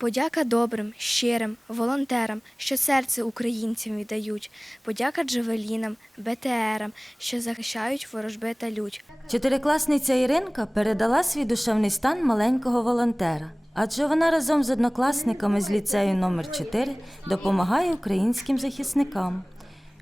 Подяка добрим, щирим, волонтерам, що серце українцям віддають. Подяка джавелінам, БТРам, що захищають ворожби та лють. Чотирикласниця Іринка передала свій душевний стан маленького волонтера, адже вона разом з однокласниками з ліцею номер 4 допомагає українським захисникам.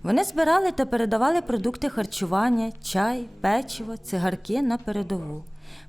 Вони збирали та передавали продукти харчування, чай, печиво, цигарки на передову.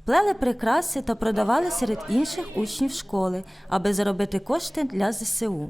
Плели прикраси та продавали серед інших учнів школи, аби заробити кошти для ЗСУ.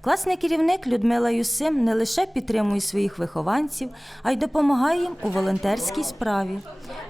Класний керівник Людмила Юсим не лише підтримує своїх вихованців, а й допомагає їм у волонтерській справі.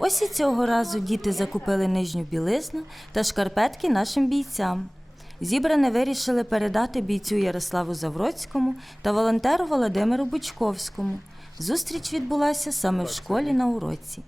Ось і цього разу діти закупили нижню білизну та шкарпетки нашим бійцям. Зібране вирішили передати бійцю Ярославу Завроцькому та волонтеру Володимиру Бучковському. Зустріч відбулася саме в школі на уроці.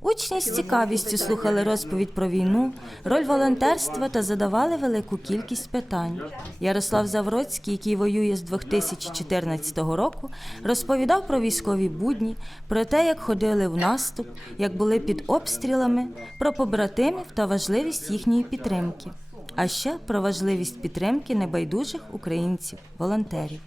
Учні з цікавістю слухали розповідь про війну, роль волонтерства та задавали велику кількість питань. Ярослав Завроцький, який воює з 2014 року, розповідав про військові будні, про те, як ходили в наступ, як були під обстрілами, про побратимів та важливість їхньої підтримки, а ще про важливість підтримки небайдужих українців, волонтерів.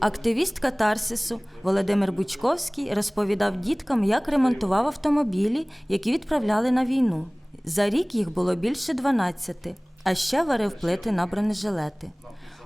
Активіст катарсису Володимир Бучковський розповідав діткам, як ремонтував автомобілі, які відправляли на війну. За рік їх було більше 12, а ще варив плити на бронежилети.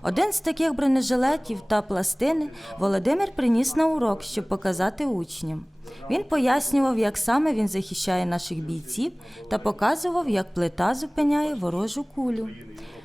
Один з таких бронежилетів та пластини Володимир приніс на урок, щоб показати учням. Він пояснював, як саме він захищає наших бійців, та показував, як плита зупиняє ворожу кулю.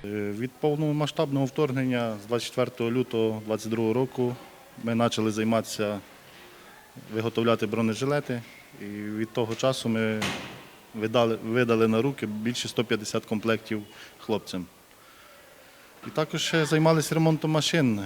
Е, Від повномасштабного вторгнення з 24 лютого 2022 року ми почали займатися виготовляти бронежилети. І від того часу ми видали, видали на руки більше 150 комплектів хлопцям. І також займалися ремонтом машин.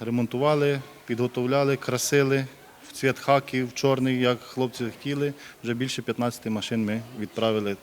Ремонтували, підготовляли, красили в цвіт хаків, чорний, як хлопці хотіли. Вже більше 15 машин ми відправили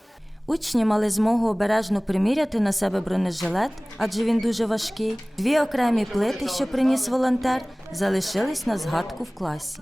Учні мали змогу обережно приміряти на себе бронежилет, адже він дуже важкий. Дві окремі плити, що приніс волонтер, залишились на згадку в класі.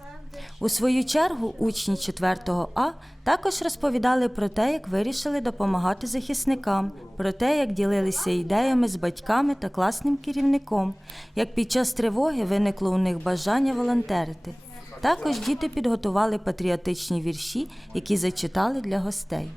У свою чергу учні 4 А також розповідали про те, як вирішили допомагати захисникам, про те, як ділилися ідеями з батьками та класним керівником, як під час тривоги виникло у них бажання волонтерити. Також діти підготували патріотичні вірші, які зачитали для гостей.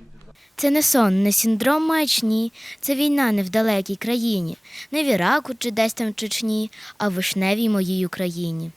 Це не сон, не синдром маячні, це війна не в далекій країні, не в Іраку чи десь там в Чечні, а в вишневій моїй Україні.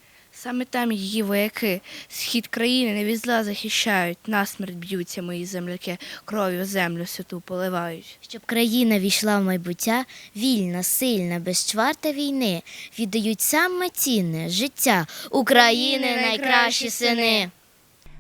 Саме там її вояки, схід країни не від зла захищають, насмерть б'ються мої земляки, кров'ю землю святу поливають. Щоб країна війшла в майбуття, вільна, сильна, без чварта війни, віддають саме цінне життя України найкращі сини.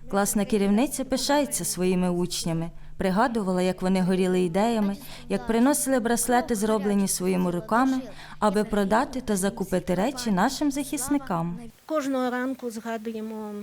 Класна керівниця пишається своїми учнями, пригадувала, як вони горіли ідеями, як приносили браслети, зроблені своїми руками, аби продати та закупити речі нашим захисникам. Кожного ранку згадуємо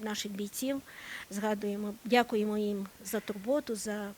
наших бійців, згадуємо, дякуємо їм за турботу, за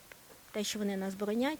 те, що вони нас боронять.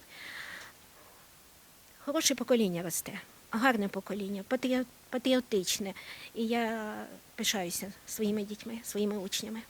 Хороше покоління росте, гарне покоління, патріо- патріотичне. І я пишаюся своїми дітьми, своїми учнями.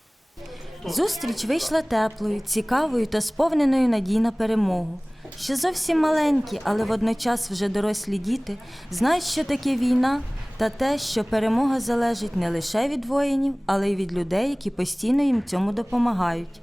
Зустріч вийшла теплою, цікавою та сповненою надій на перемогу. Ще зовсім маленькі, але водночас вже дорослі діти знають, що таке війна, та те, що перемога залежить не лише від воїнів, але й від людей, які постійно їм цьому допомагають.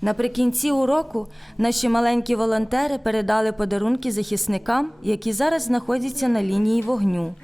Наприкінці уроку наші маленькі волонтери передали подарунки захисникам, які зараз знаходяться на лінії вогню,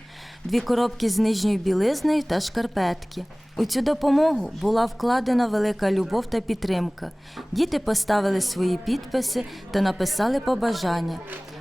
дві коробки з нижньою білизною та шкарпетки. У цю допомогу була вкладена велика любов та підтримка. Діти поставили свої підписи та написали побажання.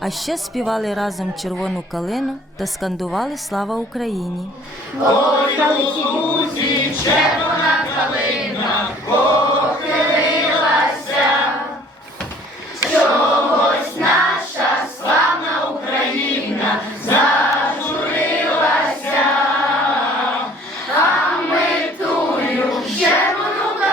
А ще співали разом червону калину та скандували Слава Україні!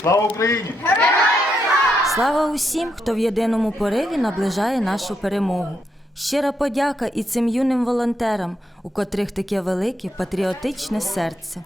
Слава Україні! Слава усім, хто в єдиному пориві наближає нашу перемогу. Щира подяка і цим юним волонтерам, у котрих таке велике патріотичне серце.